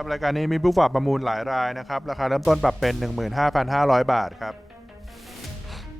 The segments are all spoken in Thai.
ครับรายการนี้มีผู้ฝากประมูลหลายรายนะครับ ราคาเริ่มต้นปรับเป็น 15,500 บาทครับ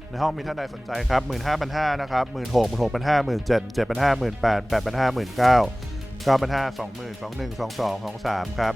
ในห้องมีท่านใดสนใจครับ 15,500นะครับ16,000 16,500 17,000 7,500 18,000 8,500 19,000 9,500 20,000 21 22 23ครับ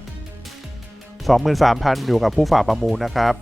23,000 อยู่กับผู้ฝากประมูลนะครับ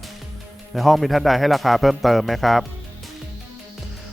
ในห้องมีท่านใดให้ราคาเพิ่มเติมไหมครับ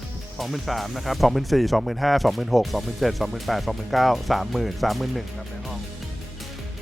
23,000นะครับ24,000 25,000 26,000 27,000 28,000 29,000 30,000 31,000ครับในห้อง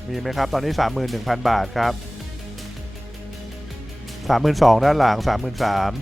มีไหมครับ ตอนนี้ 31,000 บาทครับ 32,000ด้านหลัง 33,000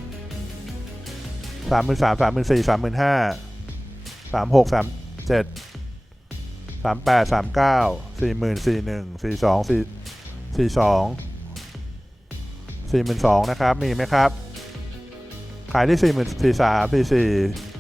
33,000 34,000 35,000 36,000 37,000 38,000 39,000 40,000 41,000 42,000 42,000 42,000นะครับ มีไหมครับ ขายที่40,000 43,000 44,000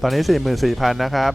ตอนนี้ 44,000 นะครับ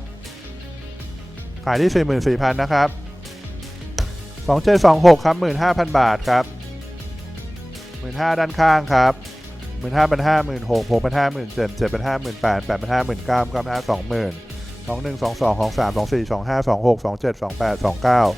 ขายที่ 44,000 นะครับ 2726 ครับ 15,000 บาทครับ 15,000 ด้านข้างครับ 15,000 56,000 6,000 57,000 7,000 8,000 8,000 9,000 9,000 20,000 21 22 23 24 25 26 27 28 29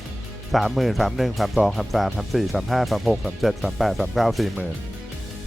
30,000 31 32 33 34 35 36 37 38 39 40,000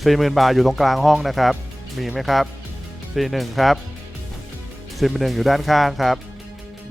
40,000 บาทอยู่ตรงกลางห้องนะครับ มีไหมครับ 41 ครับ41อยู่ด้านข้างครับ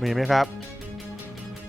มีไหมครับ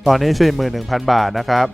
ตอนนี้ 41,000 บาทนะครับ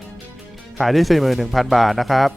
ขายที่ 41,000 บาทนะครับ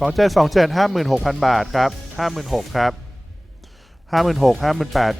2727 56,000 บาทครับ56,000ครับ56,000 58,000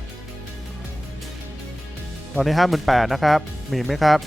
ตอนนี้ 58,000นะครับ มีไหมครับ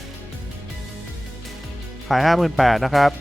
ขาย 58,000นะครับ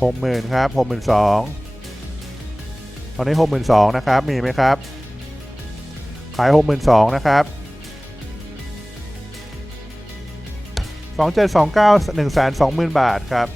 60,000ครับ62,000 ตอนนี้ 62,000นะครับ มีไหมครับ ขาย 62,000นะครับ สองเจ็ดสองเก้าหนึ่งแสนสองหมื่นบาทครับ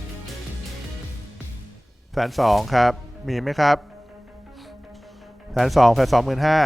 แสนสองครับ มีไหมครับแสนสองแสนสองหมื่นห้า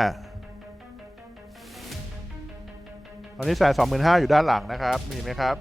ตอนนี้แสนสองหมื่นห้าอยู่ด้านหลังนะครับ มีไหมครับ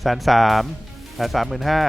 แสนสามแสนสามหมื่นห้า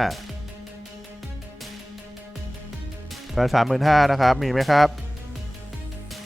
แสนสามหมื่นห้านะครับ มีไหมครับ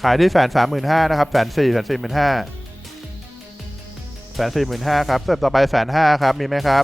ขายที่แสนสามหมื่นห้านะครับแสนสี่แสนสี่หมื่นห้า นสี่หมื่นห้าครับสเต็ปต่อไปแสนห้าครับมีไหมครับ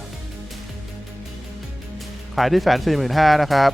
ขายที่แสนสี่หมื่นห้านะครับ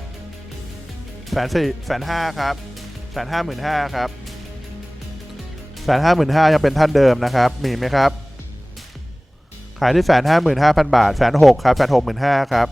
แสนสี่แสนห้าครับแสนห้าหมื่นห้าครับแสนห้าหมื่นห้ายังเป็นท่านเดิมนะครับ มีไหมครับ ขายที่แสนห้าหมื่นห้าพันบาทแสนหกครับแสนหกหมื่นห้าครับ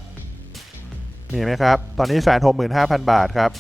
มีไหมครับ ตอนนี้แสนหกหมื่นห้าพันบาทครับ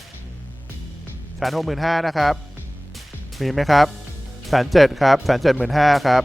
แสนหกหมื่นห้านะครับ มีไหมครับแสนเจ็ดครับแสนเจ็ดหมื่นห้าครับ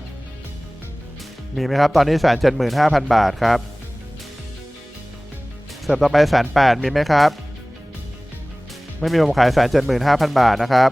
มีไหมครับ ตอนนี้แสนเจ็ดหมื่นห้าพันบาทครับ เสิร์ฟต่อไปแสนแปดมีไหมครับ ไม่มีผมขายแสนเจ็ดหมื่นห้าพันบาทนะครับ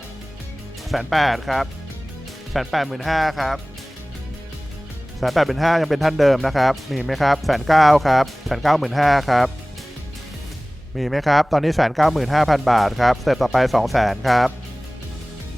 แสนแปดครับแสนแปดหมื่นห้าครับแสนแปดเป็นห้ายังเป็นท่านเดิมนะครับ มีไหมครับแสนเก้าครับแสนเก้าหมื่นห้าครับ มีไหมครับ ตอนนี้แสนเก้าหมื่นห้าพันบาทครับเสเต็ปต่อไปสองแสนครับ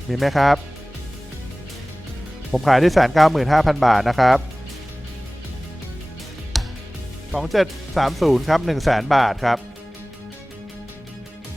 มีไหมครับ ผมขายที่แสนเก้าหมื่นห้าพันบาทนะครับ 2730 ครับ 1 0 0 0 0 0 บาทครับ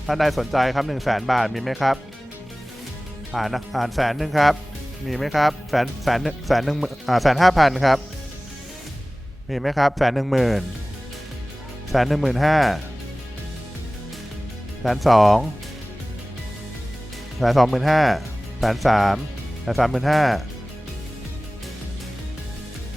ท่านใดสนใจครับ 1 0 0 0 0 0 บาทมีไหมครับ อ่านนะอ่านแสนหนึ่งครับ มีไหมครับแสนแสนหนึ่งแสนหนึ่งหมื่นอ่าแสนห้าพันครับ มีไหมครับแสนหนึ่งหมื่นแสนหนึ่งหมื่นห้าแสนสองแสนสองหมื่นห้าแสนสามแสนสามหมื่นห้า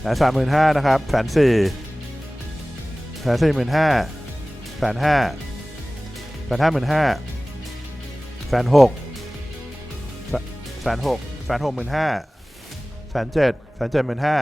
แสนสามหมื่นห้านะครับแสนสี่ แสนสี่หมื่นห้าแสนห้าแสนห้าหมื่นห้าแสนหกแสนหกแสนหกหมื่นห้าแสนเจ็ดแสนเจ็ดหมื่นห้า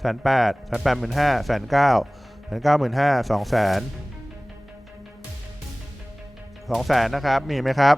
แสนแปดแสนแปดหมื่นห้าแสนเก้าแสนเก้าหมื่นห้าสองแสนสองแสนนะครับ มีไหมครับ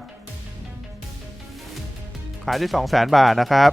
ขายที่สองแสนบาทนะครับ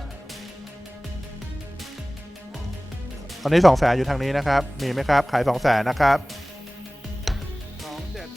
ตอนนี้สองแสนอยู่ทางนี้นะครับ มีไหมครับ ขายสองแสนนะครับ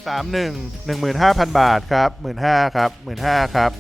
31 15,000 บาทครับ 15,000ครับ15,000ครับ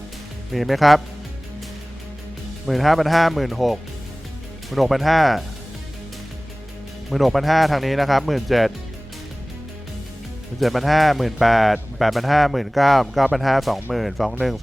มีไหมครับ 15,500 16,000 16,500 16,500ทางนี้นะครับ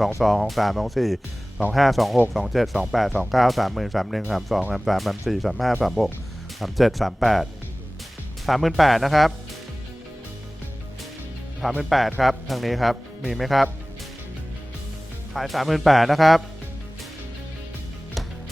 องสองสามสองสี่สองห้าสองหกสองเจ็ดสองแปดสองเก้าสามหมื่นสามหนึ่งสามสองสามสามสามสี่สามห้าสามหกสามเจ็ดสามแปดสามหมื่นแปดนะครับ สามหมื่นแปดครับทางนี้ครับมีไหมครับ ขายสามหมื่นแปดนะครับ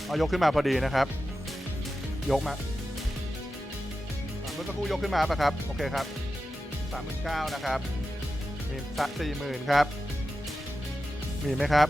เอายกขึ้นมาพอดีนะครับ ยกมาเมื่อสักครู่ยกขึ้นมาปะครับ โอเคครับสามหมื่นเก้านะครับ มีสักสี่หมื่นครับ มีไหมครับ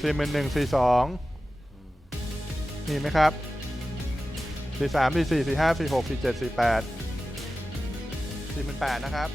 สี่หมื่นหนึ่งสี่สองมีไหมครับสี่สามสี่สี่สี่ห้าสี่หกสี่เจ็ดสี่แปด สี่หมื่นแปดนะครับ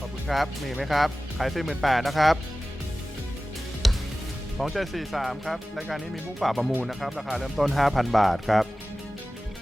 ขอบคุณครับ มีไหมครับ ขายสี่หมื่นแปดนะครับสองเจ็ดสี่สามครับ รายการนี้มีผู้ฝากประมูลนะครับ ราคาเริ่มต้นห้าพันบาทครับ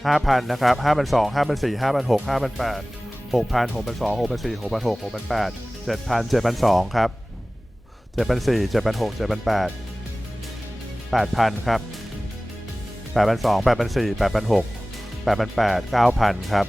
ห้าพันนะครับห้าพันสองห้าพันสี่ห้าพันหกห้าพันแปดหกพันหกพันสองหกพันสี่หกพันหกหกพันแปดเจ็ดพันเจ็ดพันสองครับเจ็ดพันสี่เจ็ดพันหกเจ็ดพันแปดแปดพันครับแปดพันสองแปดพันสี่แปดพันหกแปดพันแปดเก้าพันครับ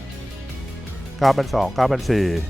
9,200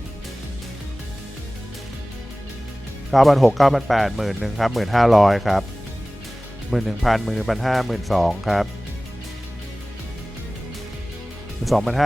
9,400 9,600 9,800 11,000ครับ1,500ครับ11,000 11,500 12,000ครับ2,500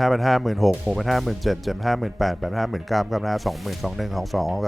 13,000 3,500 14,000 4,500 15,000 15,500 16,000 6,500 17,000 7,500 8,000 8,500 9,000 9,000 20,000 21,000 22,000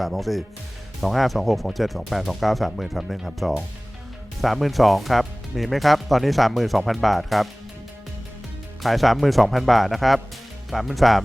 23,000 24,000 25,000 26,000 27,000 28,000 29,000 30,000 31,000 32,000 32,000ครับ มีไหมครับ ตอนนี้สามหมื่นสองพันบาทครับ ขายสามหมื่นสองพันบาทนะครับสามหมื่นสาม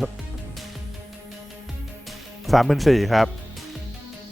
สามหมื่นสี่ครับ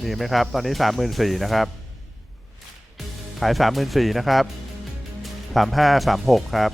มีไหมครับ ตอนนี้สามหมื่นสี่นะครับ ขายสามหมื่นสี่นะครับสามห้าสามหกครับ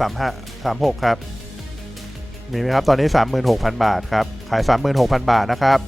สามห้าสามหกครับ มีไหมครับ ตอนนี้สามหมื่นหกพันบาทครับ ขายสามหมื่นหกพันบาทนะครับ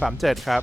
สามเจ็ดครับ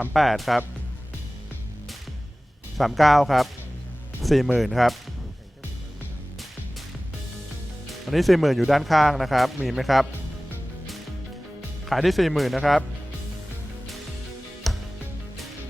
ามแปดครับสามเก้าครับสี่หมื่นครับตอนนี้สี่หมื่นอยู่ด้านข้างนะครับ มีไหมครับ ขายที่สี่หมื่นนะครับ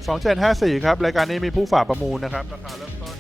สองเจ็ดห้าสี่ครับรายการนี้มีผู้ฝากประมูลนะครับราคาเริ่มต้น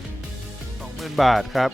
สองหมื่นบาทครับ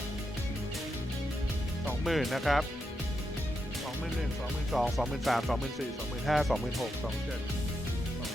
สองหมื่นนะครับสองหมื่นหนึ่งสองหมื่นสองสองหมื่นสามสองหมื่นสี่สองหมื่นห้าสองหมื่นหกสองเจ็ด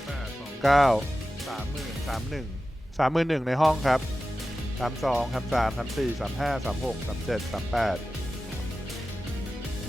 แปดสองเก้าสามหมื่นสามหนึ่งสามหมื่นหนึ่งในห้องครับสามสองสามสามสามสี่สามห้าสามหกสามเจ็ดสามแปด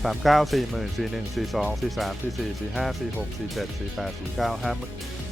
สามเก้าสี่หมื่นสี่หนึ่งสี่สองสี่สามสี่สี่สี่ห้าสี่หกสี่เจ็ดสี่แปดสี่เก้าห้า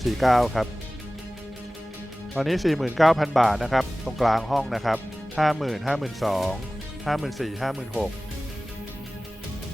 สี่เก้าครับ ตอนนี้สี่หมื่นเก้าพันบาทนะครับ ตรงกลางห้องนะครับห้าหมื่นห้าหมื่นสองห้าหมื่นสี่ห้าหมื่นหก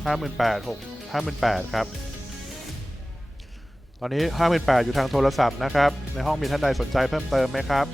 ห้าหมื่นแปดหกห้าหมื่นแปดครับ ตอนนี้ห้าหมื่นแปดอยู่ทางโทรศัพท์นะครับ ในห้องมีท่านใดสนใจเพิ่มเติมไหมครับ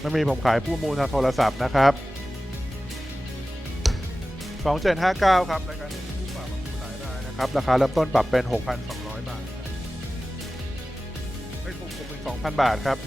ไม่มีผมขายผู้มูลทางโทรศัพท์นะครับ 2759 ครับรายการนี้มีผู้ฝากประมูลหลายรายนะครับ ราคาเริ่มต้นปรับเป็น 6,200 บาทครับไม่ถูก62,000 บาทครับ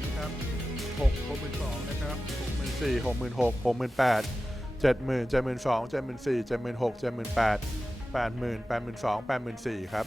นี่ครับ6 62,000นะครับ64,000 66,000 68,000 70,000 72,000 74,000 76,000 78,000 80,000 82,000 84,000ครับ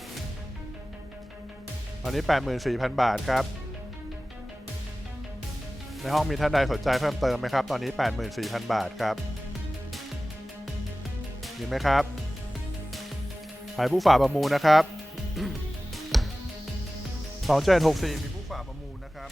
ตอนนี้ 84,000 บาทครับ ในห้องมีท่านใดสนใจเพิ่มเติมไหมครับ ตอนนี้ 84,000 บาทครับมีไหมครับขายผู้ฝ่าประมูลนะครับ2764มีผู้ฝ่าประมูลนะครับ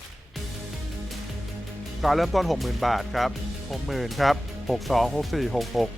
การเริ่มต้น 60,000 บาทครับ 60,000 ครับ 62 64 66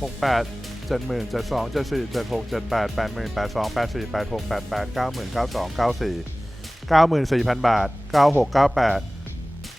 68 70,000 72 74 76 78 80,000 82 84 86 88 90,000 92 94 94,000บาท96 98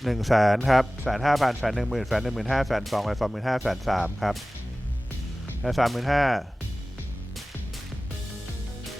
หนึ่งแสนครับแสนห้าพันแสนหนึ่งหมื่นแสนหนึ่งหมื่นห้าแสนสองแสนสองหมื่นห้าแสนสามครับแสนสามหมื่นห้า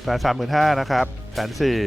แสนสามหมื่นห้านะครับแสนสี่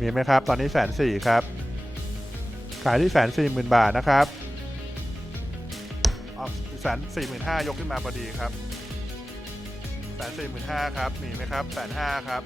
มีไหมครับ ตอนนี้แสนสี่ครับ ขายที่แสนสี่หมื่นบาทนะครับเอแสนสี่หมื่นห้ายกขึ้นมาพอดีครับ นสี่หมื่นห้าครับมีไหมครับแสนห้าครับ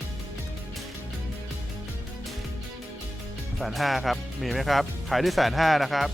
แสนห้าครับมีไหมครับ ขายที่แสนห้านะครับ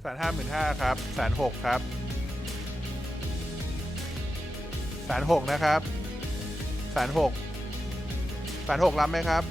แสนห้าหมื่นห้าครับแสนหกครับแสนหกนะครับแสนหกแสนหกรับไหมครับ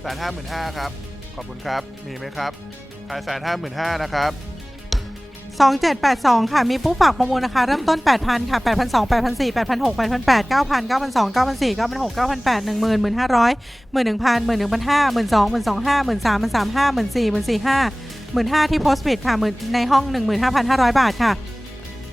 แสนห้าหมื่นห้าครับ ขอบคุณครับ มีไหมครับ ขายแสนห้าหมื่นห้านะครับ 2782 ค่ะ มีผู้ฝากประมูลนะคะ เริ่มต้น 8,000 ค่ะ 8,200 8,400 8,600 8,800 9,000 9,200 9,400 9,600 9,800 10,000 1,500 11,000 11,500 12,000 12,500 13,000 13,500 14,000 14,500 15,000ที่โพสต์บิดค่ะในห้อง 15,500 บาทค่ะ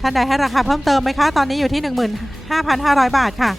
ท่านใดให้ราคาเพิ่มเติมไหมคะ ตอนนี้อยู่ที่ 15,500 บาทค่ะ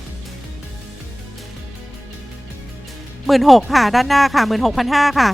16,000ค่ะ ด้านหน้าค่ะ16,500ค่ะ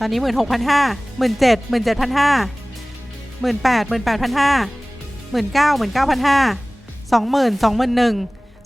ตอนนี้ 16,500 17,000 17,500 หมื่นแปดหมื่นแปดพันห้าหมื่นเก้าหมื่นเก้าพันห้าสองหมื่นสองหมื่นหนึ่ง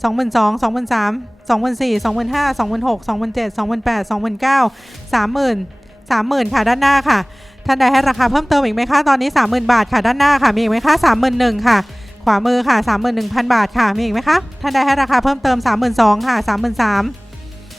สองหมื่นสองสองหมื่นสามสองหมื่นสี่สองหมื่นห้าสองหมื่นหกสองหมื่นเจ็ดสองหมื่นแปดสองหมื่นเก้าสามหมื่นสามหมื่นค่ะด้านหน้าค่ะ ท่านใดให้ราคาเพิ่มเติมอีกไหมคะ ตอนนี้สามหมื่นบาทค่ะด้านหน้าค่ะ มีอีกไหมคะสามหมื่นหนึ่งค่ะ ขวามือค่ะสามหมื่นหนึ่งพันบาทค่ะ มีอีกไหมคะ ท่านใดให้ราคาเพิ่มเติมสามหมื่นสองค่ะสามหมื่นสาม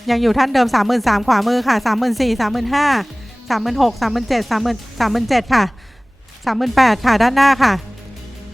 ยังอยู่ท่านเดิมสามหมื่นสามขวามือค่ะสามหมื่นสี่สามหมื่นห้าสามหมื่นหกสามหมื่นเจ็ดสามหมื่นสามหมื่นเจ็ดค่ะ 38,000ค่ะด้านหน้าค่ะ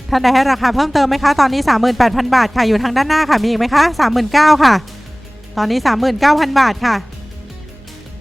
ท่านใดให้ราคาเพิ่มเติมไหมคะตอนนี้ 38,000 บาทค่ะอยู่ทางด้านหน้าค่ะมีอีกไหมคะ39,000ค่ะ ตอนนี้ 39,000 บาทค่ะ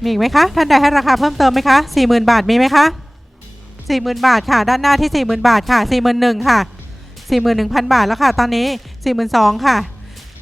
มีอีกไหมคะท่านใดให้ราคาเพิ่มเติมไหมคะ40,000 บาทมีไหมคะ40,000 บาทค่ะ ด้านหน้าที่ 40,000 บาทค่ะ 41,000ค่ะ 41,000 บาทแล้วค่ะ ตอนนี้ 42,000 ค่ะ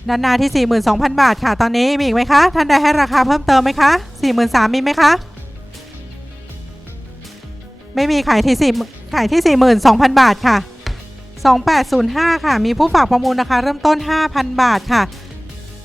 ด้านหน้าที่ 42,000 บาทค่ะ ตอนนี้มีอีกไหมคะ ท่านใดให้ราคาเพิ่มเติมไหมคะ43,000มีไหมคะ ไม่มีขายที่สี่ ขายที่ 42,000 บาทค่ะ 2805 ค่ะ มีผู้ฝากประมูลนะคะเริ่มต้น 5,000 บาทค่ะ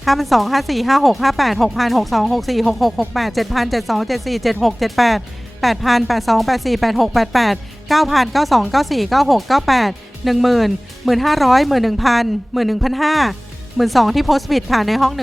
5,200 54 56 58 6 0 0 62 64 66 68 7 0 0 72 74 76 78 8 0 0 82 84 86 88 9 0 0 92 94 96 98 10,000 1,500 11,000 11,500 12,000ที่โพสต์บิดค่ะในห้อง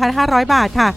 12,500 บาทค่ะ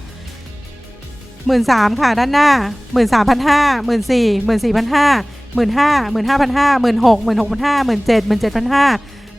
13,000ค่ะด้านหน้า 13,500 14,000 14,500 หมื่นห้าหมื่นห้าพันห้าหมื่นหกหมื่นหกพันห้าหมื่นเจ็ดหมื่นเจ็ดพันห้า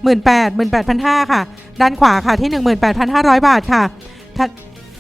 หมื่นแปดหมื่นแปดพันห้าค่ะ ด้านขวาค่ะที่หนึ่งหมื่นแปดพันห้าร้อยบาทค่ะ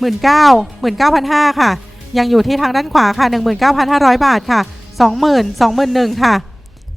หมื่นเก้าหมื่นเก้าพันห้าค่ะ ยังอยู่ที่ทางด้านขวาค่ะหนึ่งหมื่นเก้าพันห้าร้อยบาทค่ะสองหมื่นสองหมื่นหนึ่งค่ะ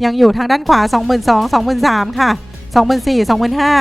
ยังอยู่ทางด้านขวาสองหมื่นสองสองหมื่นสามค่ะสองหมื่นสี่สองหมื่นห้า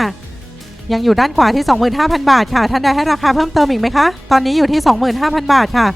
ยังอยู่ด้านขวาที่สองหมื่นห้าพันบาทค่ะ ท่านใดให้ราคาเพิ่มเติมอีกไหมคะ ตอนนี้อยู่ที่สองหมื่นห้าพันบาทค่ะ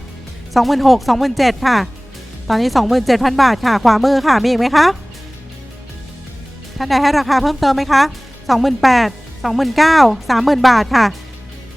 สองหมื่นหกสองหมื่นเจ็ดค่ะ ตอนนี้ 27,000 บาทค่ะ ขวามือค่ะ มีอีกไหมคะ ท่านใดให้ราคาเพิ่มเติมไหมคะ 28,000 29,000 30,000 บาทค่ะ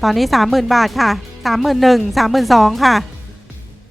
ตอนนี้ 30,000 บาทค่ะ 31,000 32,000 ค่ะ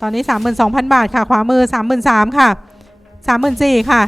ตอนนี้ 32,000 บาทค่ะ ขวามือ 33,000 ค่ะ 34,000 ค่ะ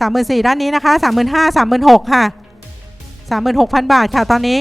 34,000 ด้านนี้นะคะ 35,000 36,000 ค่ะ 36,000 บาทค่ะ ตอนนี้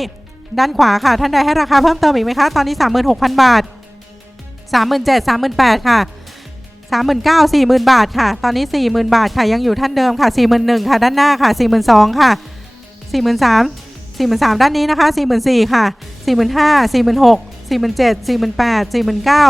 ด้านขวาค่ะ ท่านใดให้ราคาเพิ่มเติมอีกไหมคะ ตอนนี้ 36,000 บาท 37,000 38,000 ค่ะ สามหมื่นเก้าสี่หมื่นบาทค่ะ ตอนนี้สี่หมื่นบาทค่ะ ยังอยู่ท่านเดิมค่ะสี่หมื่นหนึ่งค่ะ ด้านหน้าค่ะสี่หมื่นสองค่ะสี่หมื่นสามสี่หมื่นสามด้านนี้นะคะสี่หมื่นสี่ค่ะสี่หมื่นห้าสี่หมื่นหกสี่หมื่นเจ็ดสี่หมื่นแปดสี่หมื่นเก้า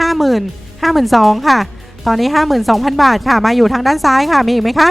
ห้าหมื่นห้าหมื่นสองค่ะ ตอนนี้ห้าหมื่นสองพันบาทค่ะ มาอยู่ทางด้านซ้ายค่ะ มีอีกไหมคะ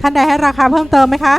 ท่านใดให้ราคาเพิ่มเติมไหมคะ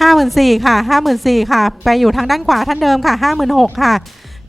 ห้าหมื่นสี่ค่ะห้าหมื่นสี่ค่ะ ไปอยู่ทางด้านขวาท่านเดิมค่ะห้าหมื่นหกค่ะ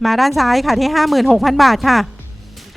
มาด้านซ้ายค่ะที่ห้าหมื่นหกพันบาทค่ะ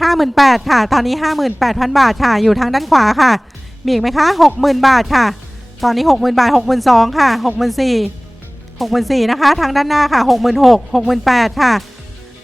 58,000 ค่ะ ตอนนี้ 58,000 บาทค่ะ อยู่ทางด้านขวาค่ะ มีอีกไหมคะ 60,000 บาทค่ะ ตอนนี้ 60,000 บาท 62,000 ค่ะ 64,000 64,000 นะคะ ทางด้านหน้าค่ะ 66,000 68,000 ค่ะ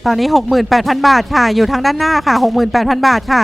ตอนนี้ 68,000 บาทค่ะ อยู่ทางด้านหน้าค่ะ 68,000 บาทค่ะ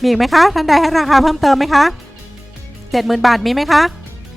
มีอีกไหมคะ ท่านใดให้ราคาเพิ่มเติมไหมคะ 70,000 บาทมีไหมคะ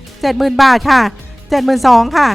70,000 บาทค่ะ 72,000 ค่ะ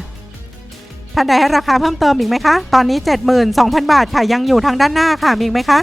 ท่านใดให้ราคาเพิ่มเติมอีกไหมคะ ตอนนี้ 72,000 บาทค่ะ ยังอยู่ทางด้านหน้าค่ะ มีอีกไหมคะ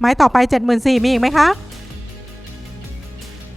ไม้ต่อไป 74,000มีอีกไหมคะ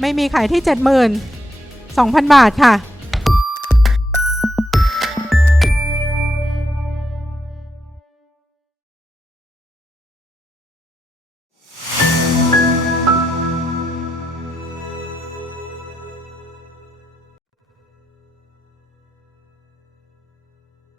ไม่มีขายที่ 70,000 2,000 บาทค่ะ